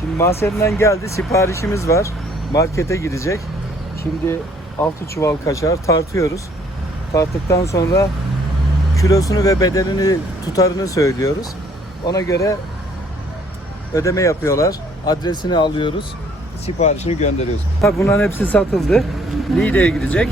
Şimdi Mahsen'den geldi. Siparişimiz var. Markete gidecek. Şimdi 6 çuval kaşar tartıyoruz. Tarttıktan sonra kilosunu ve bedelini tutarını söylüyoruz. Ona göre ödeme yapıyorlar. Adresini alıyoruz. Siparişini gönderiyoruz. Tabi bunların hepsi satıldı. Niğde'ye gidecek.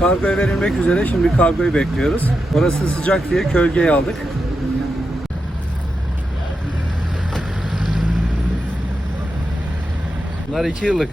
Kargoya verilmek üzere. Şimdi kargoyu bekliyoruz. Orası sıcak diye kölgeye aldık. Bunlar 2 yıllık.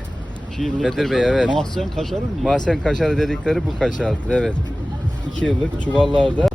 İki yıllık Bedir kaşar. Bey, evet. Mahzen kaşarı mı? Mahsen kaşarı dedikleri bu kaşardır. Evet. 2 yıllık çuvallarda.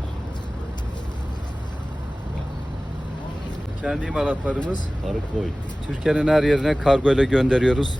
Kendi imalatlarımız Karı koy. Türkiye'nin her yerine kargo ile gönderiyoruz.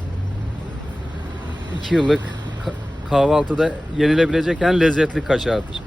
2 yıllık ka- kahvaltıda yenilebilecek en lezzetli kaşardır.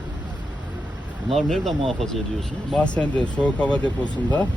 Bunlar nerede muhafaza ediyorsunuz? Mahsen'de soğuk hava deposunda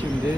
şimdi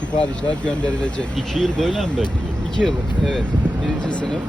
siparişler gönderilecek. İki yıl böyle mi bekliyor? 2 yıllık evet. Birinci sınıf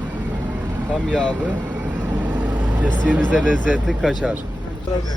tam yağlı kestiğimizde lezzetli kaşar.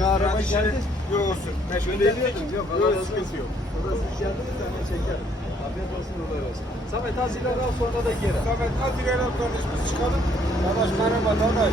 Araba geldi. Yoğursun. Meşgul ediyordum. Yok, Allah'a sıkıntı yok. Burası geldi bir tane şeker. Afiyet olsun uğurlar olsun. Samet Aziler al sonra da geri. Samet hadi ileri konuş biz çıkalım. Yavaş merhaba Donay.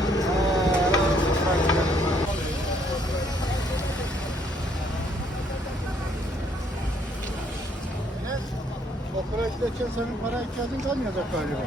Okula giderken senin para ihtiyacın kalmayacak galiba.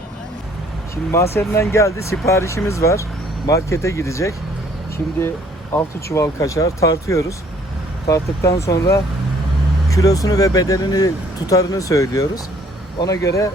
Şimdi Mahsen'den geldi. Siparişimiz var. Markete gidecek. Şimdi 6 çuval kaşar tartıyoruz. Tarttıktan sonra kilosunu ve bedelini tutarını söylüyoruz. Ona göre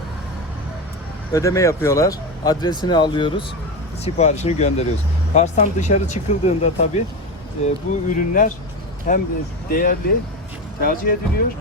ödeme yapıyorlar. Adresini alıyoruz. Siparişini gönderiyoruz. Kars'tan dışarı çıkıldığında tabii e, bu ürünler hem değerli tercih ediliyor.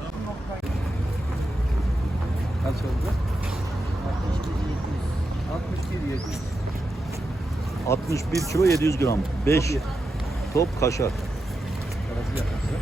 Kaç oldu? 61 700. 61 kilo 700 gram. 5 top kaşar. Parası yaparsa.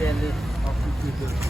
450 61 400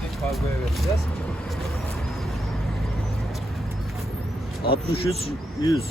Şimdi kargoya vereceğiz. 63 100.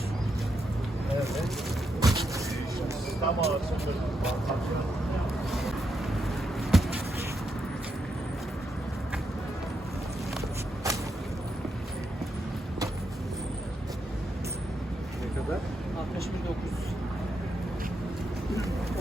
Ne kadar? 61 900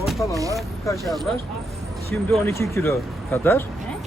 Ortalama bu kaşarlar şimdi 12 kilo kadar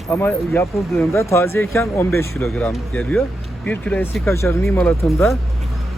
ama yapıldığında tazeyken 15 kilogram geliyor. 1 kilo eski kaşarın imalatında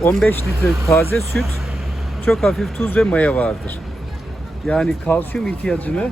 15 litre taze süt, çok hafif tuz ve maya vardır. Yani kalsiyum ihtiyacını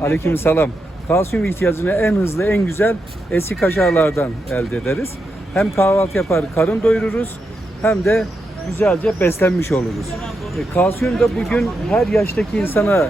e, aleyküm selam. Kalsiyum ihtiyacını en hızlı, en güzel eski kaşarlardan elde ederiz. Hem kahvaltı yapar, karın doyururuz hem de güzelce beslenmiş oluruz. E, kalsiyum da bugün her yaştaki insana e,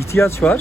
ihtiyaç var.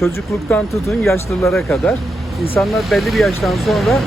Çocukluktan tutun yaşlılara kadar. İnsanlar belli bir yaştan sonra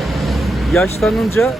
yaşlanınca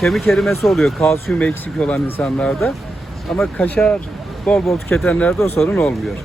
kemik erimesi oluyor kalsiyum eksik olan insanlarda. Ama kaşar bol bol tüketenlerde o sorun olmuyor.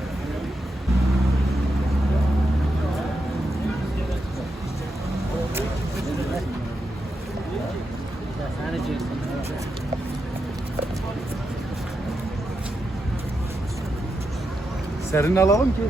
Serin alalım ki.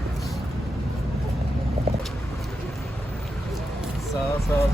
Sağ ol, sağ ol.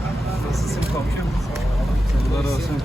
Nasılsın komşum? Sağ ol. olsun.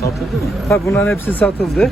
Satıldı mı? Tabi bunların hepsi satıldı.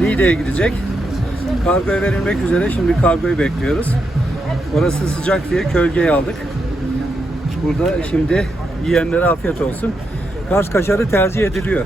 Niğde'ye gidecek. Kargoya verilmek üzere. Şimdi kargoyu bekliyoruz. Orası sıcak diye kölgeye aldık. Burada şimdi yiyenlere afiyet olsun. Kars kaşarı tercih ediliyor.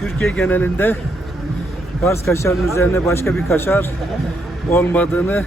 Türkiye genelinde Kars kaşarının üzerine başka bir kaşar olmadığını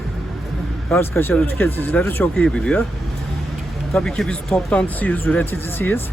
Kars kaşarı tüketicileri çok iyi biliyor. Tabii ki biz toplantısıyız, üreticisiyiz.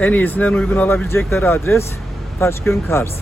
En iyisinden uygun alabilecekleri adres Taşkın Kars.